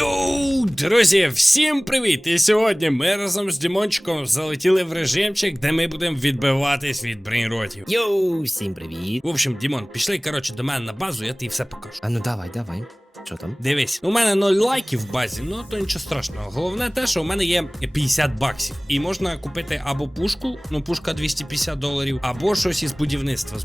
Йоу, друзі, всім привіт! І сьогодні ми разом з Дімончиком залетіли в режимчик, де ми будемо відбиватись від брейнротів. Йоу, всім привіт. В общем, Дімон, пішли, коротше, до мене на базу, я тобі все покажу. А ну давай, давай. Що там? Дивись, у мене 0 лайків в базі, ну то нічого страшного. Головне те, що у мене є 50 баксів. І можна купити або пушку, ну пушка 250 доларів, або щось із будівництва. З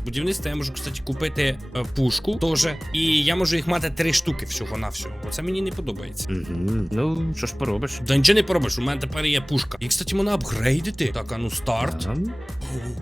будівництва я можу, кстати, купити е, пушку теж. І я можу їх мати три штуки всього на всього. Оце мені не подобається. Угу. Ну, що ж поробиш? Да нічого не поробиш, у мене тепер є пушка. І, кстати, можна апгрейдити. Так, а ну старт. Там?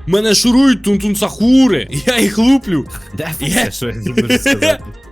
Мене шурують тунтун сахури. Я їх луплю. Де Є. це, що я можу сказати?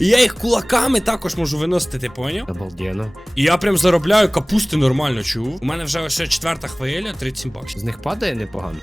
Я їх кулаками також можу виносити, ти поняв? Обалденно. І я прям заробляю капусти нормально, чув. У мене вже лише четверта хвиля, 37 баксів. З них падає непогано.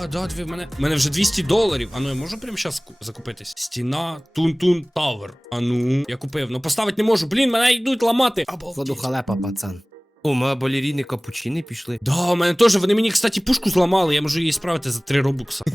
Да, да, дві, в мене. в мене вже 200 доларів. А ну я можу прямо зараз закупитись. Стіна Тунтун Тавер. А ну, я купив. Ну поставити не можу. Блін, мене йдуть ламати. Обалдеть. халепа, пацан. О, ми балеріни капучини пішли. Да, у мене теж. Вони мені, кстати, пушку зламали. Я можу її справити за 3 робукса.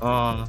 А,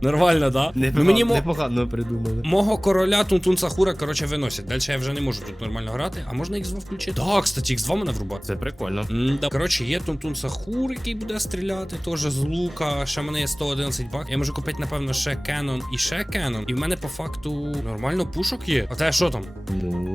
Нормально, да? Ну, непогано, мені мо... непогано придумали. Мого короля Тунтун Сахура, коротше, виносять. Далі я вже не можу тут нормально грати. А можна X2 включити? Так, кстати, X2 мене врубати. Це прикольно. Коротше, є Тунтун Сахур, який буде стріляти, теж з лука. Ще в мене є 111 бак. Я можу купити, напевно, ще Canon і ще Canon. І в мене по факту нормально пушок є. А те що там? Ну,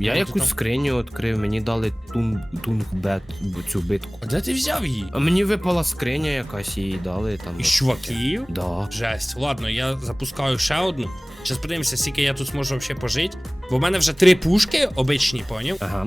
я якусь там- скриню відкрив, мені дали тун, тунгбет, цю битку. А де ти взяв її? А мені випала скриня якась, її дали там. Із чуваків? Да. Жесть. Ладно, я запускаю ще одну. Зараз подивимося, скільки я тут зможу взагалі пожити. Бо в мене вже три пушки обичні, поняв? Ага.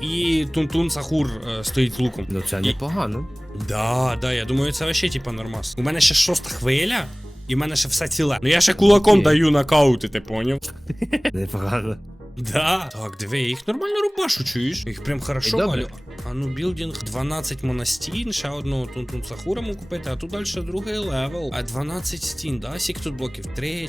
Е, і Тунтун Сахур е, стоїть луком. Ну це І- непогано. Да, да, я думаю, це вообще типа нормас. У мене ще шоста хвиля, і в мене ще все ціле. Ну я ще кулаком Окей. даю нокаути, ти поняв? Непогано. Да. Так, диви, я їх нормально рубашу, чуєш? Їх прям хорошо добре. валю. А ну білдинг 12 монастін, ще одну тунтун сахурому купити, а тут далі другий левел. А 12 стін, да? Скільки тут блоків? 3,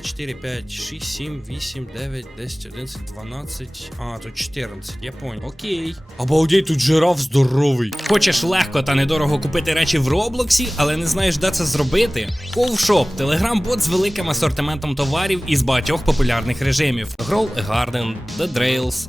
4, 5, 6, 7, 8, 9, 10, 11, 12. А, тут 14, я понял. Окей. Обалдеть, тут жираф здоровий. Хочеш легко та недорого купити речі в Роблоксі, але не знаєш, де це зробити? Ковшоп телеграм-бот з великим асортиментом товарів із багатьох популярних режимів: Grow a Garden, The Drills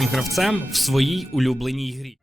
гравцем в своїй улюбленій грі.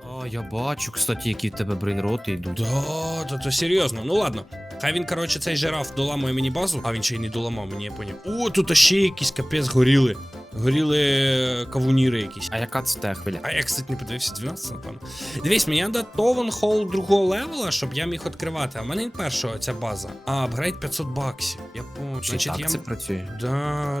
А, я бачу, кстати, які в тебе брейнроти йдуть. Да, да, то серйозно. Ну ладно. Хай він, коротше, цей жираф доламує мені базу, а він ще й не доламав, мені я поняв. О, тут ще якісь капець горіли. Горіли кавуніри якісь. А яка це те хвиля? А я, кстати, не подивився 12, напевно. Дивись, мені треба товен холл другого левела, щоб я міг відкривати. А в мене не першого ця база. А апгрейд 500 баксів. Я понял. Значить, так я... це працює? Да,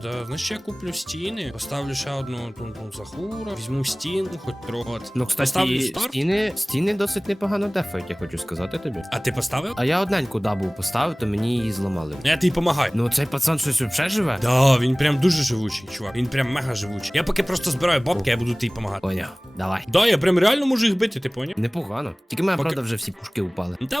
да. Значить, я куплю стіни, поставлю ще одну тунтун захура, візьму стіну, хоч трохи. Ну, кстати, стіни, стіни досить непогано дефають, я хочу сказати тобі. А ти поставив? А я одненьку дабу поставив, то мені її зламали. Я тобі помагаю. Ну цей пацан щось взагалі живе? Да, він прям дуже живучий, чувак. Він прям мега живучий. Я поки просто збираю бабки, я буду тобі помагати. Поняв. Давай. Да, я прям реально можу їх бити, ти поняв? Непогано. Тільки в мене, Поки- правда, вже всі пушки упали. Та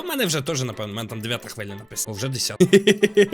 в мене вже теж, напевно, в мене там 9 хвиля написано. О, вже 10.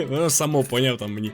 Воно само поняв там мені.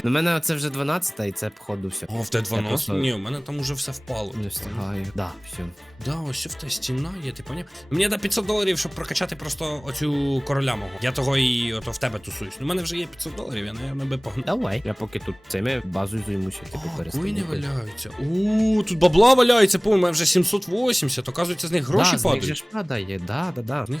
Ну, в мене це вже 12 і це, походу, все. О, в те 12? просто- Ні, в мене там уже все впало. Не встигаю. Да, все. Да, ось в те стіна є, ти поняв? Мені да 500 доларів, щоб прокачати просто оцю короля мого. Я того і ото в тебе тусуюсь. Ну, в мене вже є 500 доларів, я, наверное, би погнав. Давай. Я поки тут цими базою займуся, типу О, перестану. коїни валяються. У, тут бабла валяється, по мене вже 780, оказується, з них гроші да, з них падають. же ж падає, да, да, да. В них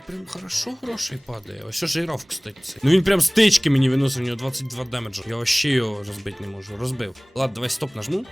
прям хорошо грошей падає. Ось жирав, кстати. цей. Ну він прям стички мені виносив, у нього 22 демеджа. Я вообще його розбити не можу. Розбив. Ладно, давай стоп нажму.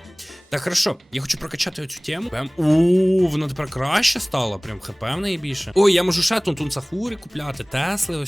Так, хорошо. Я хочу прокачати оцю тему. Прям. У, вона тепер краще стала. Прям хп в неї більше. Ой, я можу ще тунтун сахурі купляти, Тесли ось.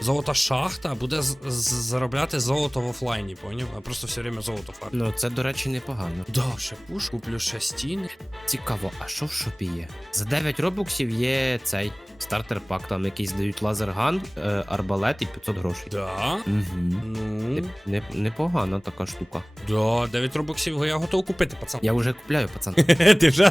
Золота шахта буде заробляти золото в офлайні, поняв? А просто все время золото фарм. Ну, це, до речі, непогано. Да, ще пуш, куплю ще стіни. Цікаво, а що в шопі є? За 9 робоксів є цей Стартер пак, там якийсь дають лазерган, е, арбалет і 500 грошей. Да. Угу. Ну, Не, непогана така штука. Да, 9 робоксів я готов купити, пацан. Я вже купляю, пацан. Ти вже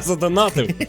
задонатив.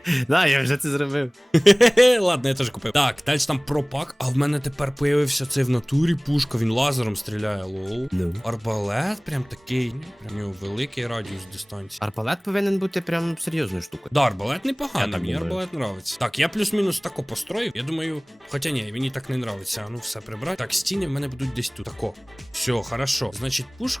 Да, я вже це зробив. Ладно, я теж купив. Так, далі там пропак, а в мене тепер появився цей в натурі пушка, він лазером стріляє, лол. Ну. Арбалет прям такий, ну, прям у нього великий радіус дистанції. Арбалет повинен бути прям серйозною штукою. Да, арбалет Я непоганий, так мені думаю. арбалет нравиться. Так, я плюс-мінус тако построїв. Я думаю, хоча ні, мені так не нравиться. А ну все прибрати. Так, стіни в мене будуть десь тут. Тако. Все, хорошо. Значить, пуш,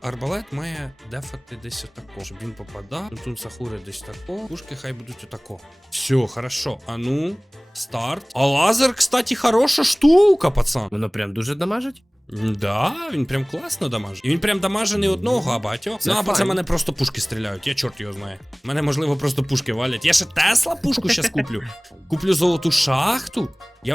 арбалет має дефати десь отако. Щоб він попадав. Ну тут сахури десь тако. Пушки хай будуть отако. Все, хорошо. А ну, старт. А лазер, кстати, хороша штука, пацан. Воно прям дуже дамажить? Да, він прям класно дамажить. І він прям дамажить не одного, а багатьох. Ну, або це мене просто пушки стріляють. Я чорт його знає. Мене, можливо, просто пушки валять. Я ще Тесла пушку щас куплю. Куплю золоту шахту. Я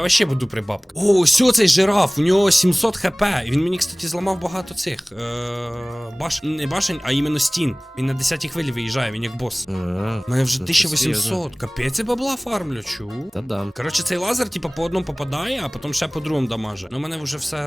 вообще буду при бабках. О, ось цей жираф, у нього 700 хп. І він мені, кстати, зламав багато цих. Е- баш... Не башень, а іменно стін. Він на 10 хвилі виїжджає, він як бос. У мене вже Ну, це серйозно. 1800. Капець я бабла фармлю, чу. Та да. Коротше, цей лазер, типа, по одному попадає, а потім ще по другому дамаже. Ну, мене вже все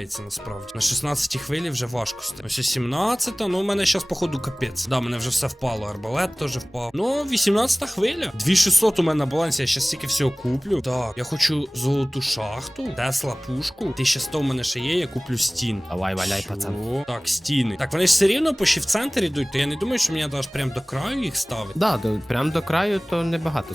розсипається насправді. На 16 хвилі вже важко стає. Ось 17, ну у мене зараз, походу, капець. Да, у мене вже все впало. Арбалет теж впав. Ну, 18 хвиля. 2600 у мене на балансі, я зараз стільки всього куплю. Так, я хочу золоту шахту, Тесла пушку. 1100 у мене ще є, я куплю стін. Давай, валяй, пацан. Так, стіни. Так, вони ж все рівно по ще в центр йдуть, то я не думаю, що мені аж прям до краю їх ставити. Да, до, прям до краю то небагато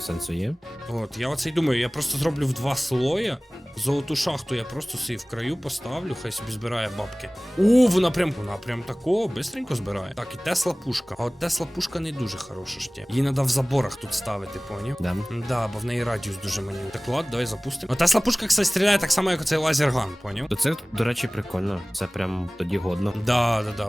сенсу є. От, я оце й думаю, я просто зроблю в два слоя. Золоту шахту я просто собі в краю поставлю, хай собі збирає бабки. О, вона прям, вона прям такого бистренько збирає. Так, і Тесла пушка. А от Тесла пушка не дуже хороша ж тема. Її треба в заборах тут ставити, поняв? Да. Да, бо в неї радіус дуже манює. Так, ладно, давай запустимо. А Тесла пушка, кстати, стріляє так само, як оцей лазерган, поняв? То це, до речі, прикольно. Це прям тоді годно. Да, да, да.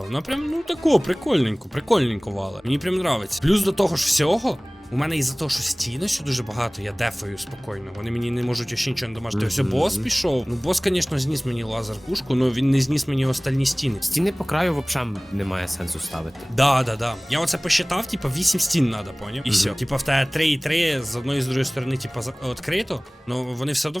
Вона прям, ну тако, прикольненько, прикольненько вала. Мені прям нравиться. Плюс до того ж всього. У мене із-за того, що стіни ще дуже багато, я дефаю спокійно. Вони мені не можуть ще нічого не домажити. Ось Мгм. бос пішов. Ну, бос, звісно, зніс мені лазер пушку, але він не зніс мені остальні стіни. Стіни по краю взагалі немає сенсу ставити. Да, да, да. Я оце посчитав, типа 8 стін надо, поняв? І все. Типа в тебе 3 і 3 з одної і з другої сторони, типа, відкрито. Ну вони все одно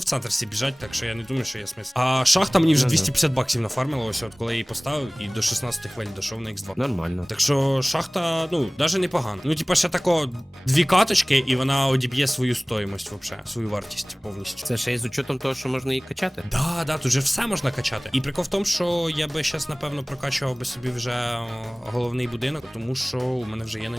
в центр всі біжать, так що я не думаю, що є смисл. А шахта мені вже 250 баксів нафармила, ось от коли я її поставив, і до 16 хвиль дійшов на X2. Нормально. Так що шахта, ну, даже непогано. Ну, типа, ще тако дві каточки, і вона одіб'є свою стоїмость, вообще, свою вартість повністю. Це ще й з учетом того, що можна її качати. Да, да, тут же все можна качати. І прикол в тому, що я би зараз, напевно, прокачував би собі вже головний будинок, тому що у мене вже є на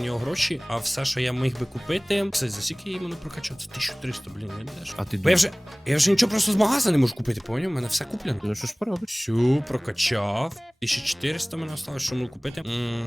нього гроші, а все, що я міг би купити. Кстати, за скільки я іменно прокачав? Це 1300, блін, не деш. А ти Бо я вже, я вже нічого просто з магазину не можу купити, поняв? У мене все куплено. Ну що ж поробиш? Все, прокачав. 1400 мене осталось, що можу купити.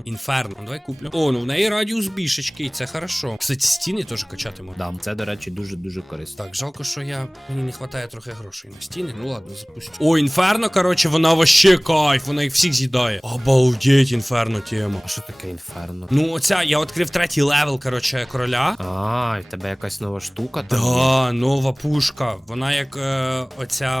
Інферно. Давай куплю. О, ну в неї радіус більшечки, і це хорошо. Кстати, стіни теж качати можна. Да, це, до речі, дуже-дуже корисно. Так, жалко, що я. Мені не вистачає трохи грошей на стіни. Ну ладно, запустю. О, інферно, коротше, вона вообще кайф, вона їх всіх з'їдає. Обалдеть, інферно тема. А що таке інферно? Ну, оця, я відкрив третій левел, коротше, короля. А, і в тебе якась нова штука там. є? Да, нова пушка. Вона як е, оця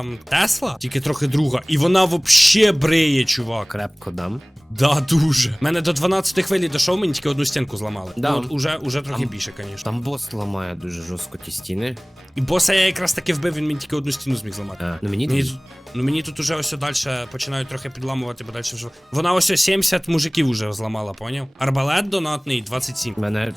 м, Тесла, тільки трохи друга. І вона вообще бриє, чувак. Крепко дам. Да, дуже. Мене до 12 хвилі дійшов, мені тільки одну стінку зламали. Да. Ну, от уже, уже трохи Там- більше, звісно. Там бос ламає дуже жорстко ті стіни. І боса я якраз таки вбив, він мені тільки одну стіну зміг зламати. А, ну мені Мені, тут- ну мені тут уже ось далі починають трохи підламувати, бо далі вже. Вона ось 70 мужиків уже зламала, поняв? Арбалет донатний 27. У мене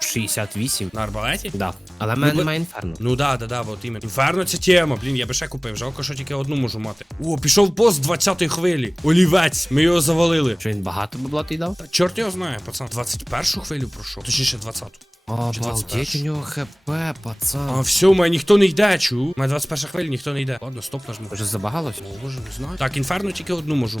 68. На арбалеті? Да. Але в мене Ну, бо- немає інферно. Ну да, да, да, от іменно. Інферно це тема, блін, я би ще купив. Жалко, що тільки одну можу мати. О, пішов бос 20-ї хвилі. Олівець, ми його завалили. Що він багато бабла ти дав? Та чорт його знає, пацан. 21-шу хвилю пройшов. Точніше, 20-ту. Обалдеть, у нього хп, пацан. А все, у мене ніхто не йде, чу. У мене 21 хвилі ніхто не йде. Ладно, стоп нажму. Може забагалось? Може, не знаю. Так, інферно тільки одну можу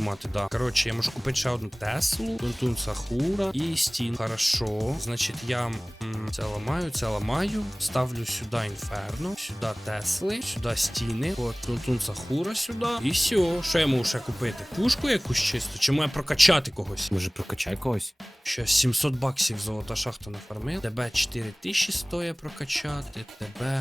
мати, да. Коротше, я можу купити ще одну Теслу, Тунтун Сахура і стін. Хорошо. Значить, я м, це ламаю, це ламаю. Ставлю сюди інферно, сюди Тесли, сюди стіни. От Тунтун Сахура сюди. І все. Що я можу ще купити? Пушку якусь чисто? Чи маю прокачати когось? Може прокачай когось? Ще 700 баксів золота шахта нафармив. ДБ 4 тисячі стоїть прокачати, тебе.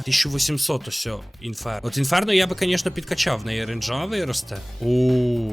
1800 ось інферно. От інферно я би, звісно, підкачав. В неї ренджавий росте. О,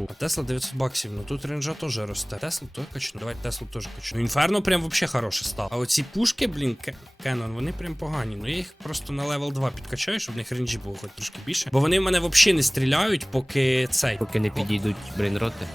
а Тесла 900 баксів. Ну тут ренджа теж росте. Теслу то качну. Давайте Теслу теж качну. Ну інферно прям вообще хороше став. А оці пушки, блін, Ке- Canon, вони прям погані. Ну я їх просто на левел 2 підкачаю, щоб в них ренджі було хоч трошки більше. Бо вони в мене взагалі не стріляють, поки цей. Поки не підійдуть брейнроти.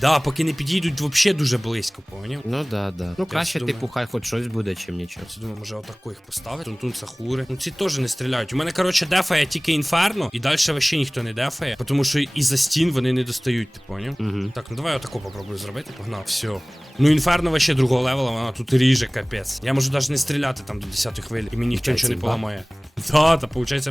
Да, поки не підійдуть вообще дуже близько, поняв? Ну да, да. Ну краще, думаю. типу, хай хоч щось буде, чим нічого. Я думаю, може отако їх поставити. Тунтун Сахури. Ну ці теж не стріляють. У мене, коротше, дефає тільки інферно, і далі вообще ніхто не дефає, тому що і за стін вони не достають, ти поняв? Угу. Так, ну давай отако попробую зробити. Погнав, все. Ну інферно вообще другого левела, вона тут ріже, капець. Я можу навіть не стріляти там до 10 хвилі, і мені ніхто Получається, нічого не поламає. Да, та виходить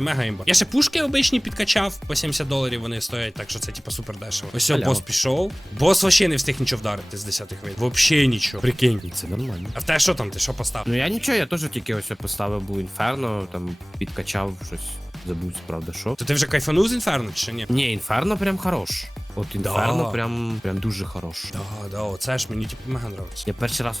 мега імба. Я ще пушки обичні підкачав, по 70 доларів вони стоять, так що це типа супер дешево. Ось все, бос пішов. Бос вообще не встиг нічого вдарити з 10 хвиль. Вообще нічого. Прикинь. Це нормально. А в те що там? Ти що поставив? Ну я нічого, я теж тільки ось поставив був інферно, там підкачав щось. Забув, правда, що. То ти вже кайфанув з інферно чи ні? Ні, інферно прям хорош. От інферно Да. прям, прям дуже хорош. Да, да, оце ж мені типу мега нравиться. Я перший раз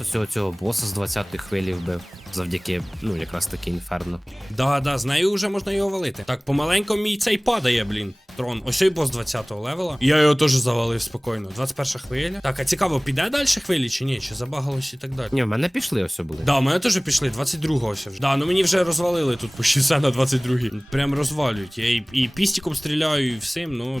ось цього, цього боса з 20-ї хвилі вбив. Завдяки, ну, якраз таки інферно. Да, да, з нею вже можна його валити. Так, помаленько мій цей падає, блін. Трон. Ось цей бос 20-го левела. І я його теж завалив спокійно. 21 хвиля. Так, а цікаво, піде далі хвилі чи ні? Чи забагалось і так далі? Ні, в мене пішли ось були. Да, у мене теж пішли, 22-го ось вже. Да, ну мені вже розвалили тут почти все на 22-й. Прям розвалюють. Я і, і пістиком стріляю, і всім, ну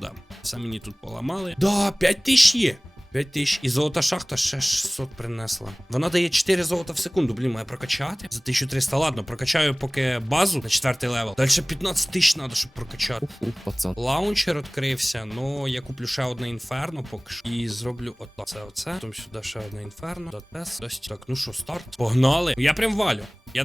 да. Все мені тут поламали. Да, 5 тисяч є. 5 тисяч. І золота шахта ще 600 принесла. Вона дає 4 золота в секунду. Блін, має прокачати. За 1300, ладно, прокачаю поки базу на 4 левел. Далі 15 тисяч треба, щоб прокачати. Уф, пацан. Лаунчер відкрився, но я куплю ще одне інферно поки що. І зроблю отак. Це оце. Потім сюди ще одне інферно. До тес. Ось так, ну що, старт. Погнали. Я прям валю. Я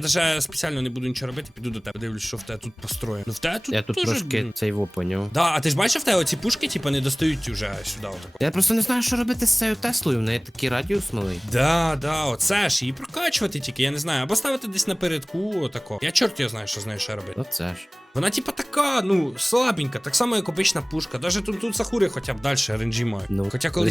даже спеціально не буду нічого робити, піду до тебе. Дивлюсь, що в тебе тут построєно. Ну в тебе тут Я тут теж, трошки блін. цей во поняв. Да, а ти ж бачив в тебе оці пушки, типа, не достають уже сюди отако. Я просто не знаю, що робити з цією Теслою, в неї такий радіус малий. Да, да, оце ж її прокачувати тільки, я не знаю, або ставити десь напередку, отако. Я чорт його знаю, що з нею ще робити. Оце ж. Вона, типа, така, ну, слабенька, так само, як обична пушка. Даже тут, тут Сахури хоча б далі ренджі мають. Ну, Хоча коли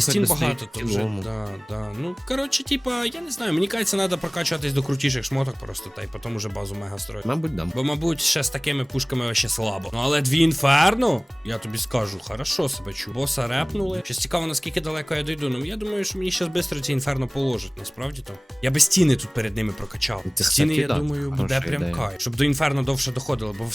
стін багато, то вже. Да, да. Ну, коротше, типа, я не знаю, мені кажеться, треба прокачуватись до крутіших шмоток просто, та й потім уже базу мега строїти. Мабуть, дам. Бо, мабуть, ще з такими пушками ще слабо. Ну, але дві інферно, я тобі скажу, хорошо себе чую. Боса репнули. Щось цікаво, наскільки далеко я дойду. Ну, я думаю, що мені зараз швидко ці інферно положать, насправді то. Я би стіни тут перед ними прокачав. Стіни, я думаю, буде прям кайф. Щоб до інферно довше доходило. Бо в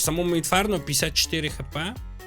самому інферно 54 хп.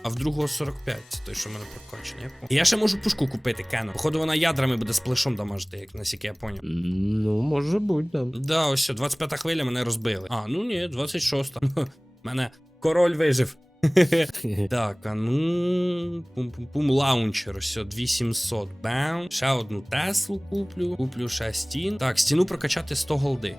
А в другого 45, це той, що в мене прокачаний. Я. Я ще можу пушку купити, Кено. Походу, вона ядрами буде з плешом дамажити, як наскільки я поняв. Ну, може бути, да. Да, ось, 25 хвиля мене розбили. А, ну ні, 26-та. Мене король вижив. Так, а ну. Пум-пум-пум, лаунчер, ось, 2700. Бам. Ще одну Теслу куплю. Куплю ще стін. Так, стіну прокачати 100 голди.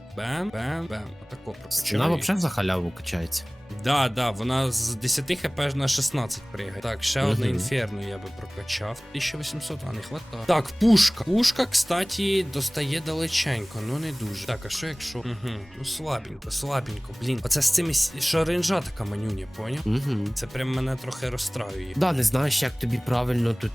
Бам, бам, бам. Отако прокачаю. Стіна взагалі за халяву качається. Да, да, вона з 10 хп на 16 пригає. Так, ще Мгм. одне інферно я би прокачав. 1800, а не хватає. Так, пушка. Пушка, кстати, достає далеченько, ну не дуже. Так, а що якщо. Угу. Ну слабенько, слабенько. Блін. Оце з цими що ренжа така манюня, поняв? Угу. Це прям мене трохи розстраює. Да, не знаєш, як тобі правильно тут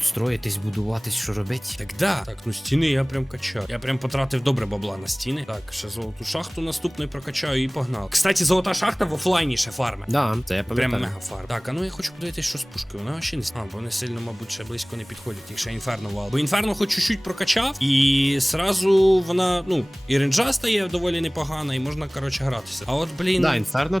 строїтись, будуватись, що робити. Так да. Так, ну стіни я прям качаю. Я прям потратив добре бабла на стіни. Так, ще золоту шахту наступною прокачаю і погнав. Кстати, золота шахта в офлайні ще фарме. Да, це я Прям пам'ятаю. мега фарм. Так, а ну я хочу подивитися, що з пушкою. Вона ще не А, бо вони сильно, мабуть, ще близько не підходять, ще інферно вал. Бо інферно хоч чуть-чуть прокачав, і сразу вона, ну, і ренджа стає доволі непогана, і можна, коротше, гратися. А от, блін. Да, інферно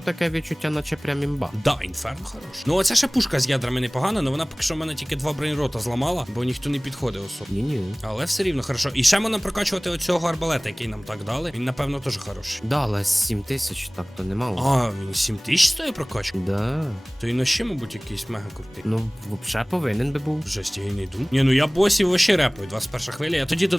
таке відчуття, наче прям імба. Да, інферно хорош. Ну, оця ще пушка з ядрами непогана, але вона поки що в мене тільки два брейнрота зламала, бо ніхто не підходив особо. Ні-ні. Але все рівно хорошо. І ще можна прокачувати оцього арбалета, який нам так дали. Він, напевно, теж хороший. Да, але 7 тисяч так то немало. А, він 7 тисяч стоїть прокачка. Да. То і ще, мабуть, якийсь мега крутий. Ну, взагалі повинен би був. І не йду. Ні, ну я босів вообще репаю. 21 хвиля. Я тоді до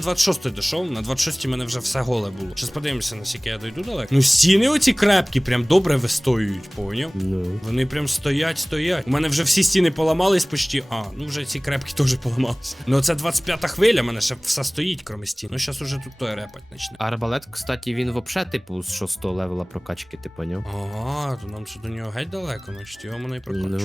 26 дійшов. На 26 мене вже все голе було. Щас подивимося, наскільки я дойду далеко. Ну стіни оці крепкі, прям добре вистоюють, поняв? Ну. Вони прям стоять, стоять. У мене вже всі стіни поламались почти. А, ну вже ці крепкі теж поламалися. Ну це 25 хвиля, мене ще все стоїть, крім стін. Ну зараз уже тут той репать почне. Арбалет, кстати, він взагалі, типу, з 6 левела прокачки, ти поняв? Ага, то нам Що до нього геть далеко, значить його мене і прокачувати.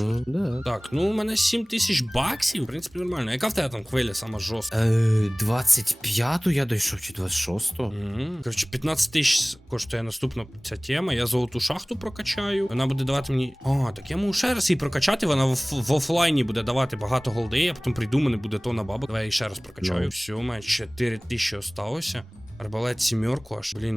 Ну, да. Так, ну у мене 7 тисяч баксів, в принципі, нормально. Яка в тебе там хвиля сама жорстка? Е, 25-ту я дійшов, чи 26-ту? Мгм. Коротше, 15 тисяч коштує наступна ця тема. Я золоту шахту прокачаю. Вона буде давати мені. А, так я можу ще раз її прокачати. Вона в, в офлайні буде давати багато голди, а потім прийду, мене буде тона бабок. Давай я її ще раз прокачаю. Ну. Все, у мене 4 тисячі осталося. Арбалет сімерку аж. Блін,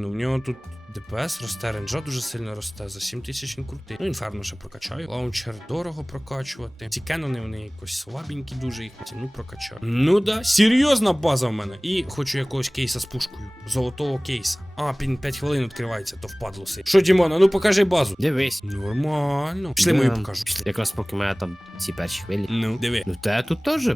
ну в нього тут ДПС росте, ренджа дуже сильно росте. За 7 тисяч він крутий. Ну, інферно ще прокачаю. Лаунчер дорого прокачувати. Ці кенони вони якось слабенькі, дуже їх ціну прокачаю. Ну да, серйозна база в мене. І хочу якогось кейса з пушкою. Золотого кейса. А, 5 хвилин відкривається, то впадло си. Що, Дімона, ну покажи базу. Дивись. Нормально. Пішли мою покажу. Пішли. Якраз поки мене там ці перші хвилі. Ну, диви. Ну те тут теж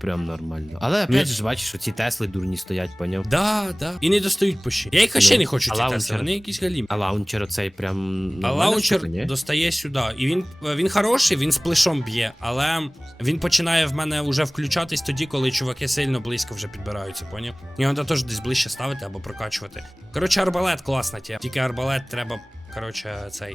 прям нормально. Але опять же бачиш, що ці Тесли дурні стоять, поняв? Да, да. І не достають пощі. Я їх ще Ну, не хочу ці тести, вони якісь галімі. А лаунчер оцей прям. А лаунчер достає сюди. І він, він хороший, він з плешом б'є, але він починає в мене вже включатись тоді, коли чуваки сильно близько вже підбираються, поняв? Його треба теж десь ближче ставити або прокачувати. Коротше, арбалет класна тема. Тільки арбалет треба. Коротше, цей.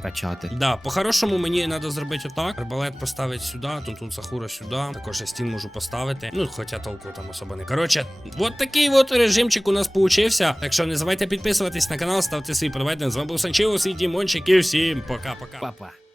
Качати. Да, по-хорошому мені треба зробити отак. Арбалет поставити сюди, тут Сахура сюди. Також я стін можу поставити. Ну, хоча толку там особо не. Коротше, от такий от режимчик у нас получився. Так що не забувайте підписуватись на канал, ставте свій подобайки. З вами був Санчило, і Дімончик. І всім пока-пока. Папа.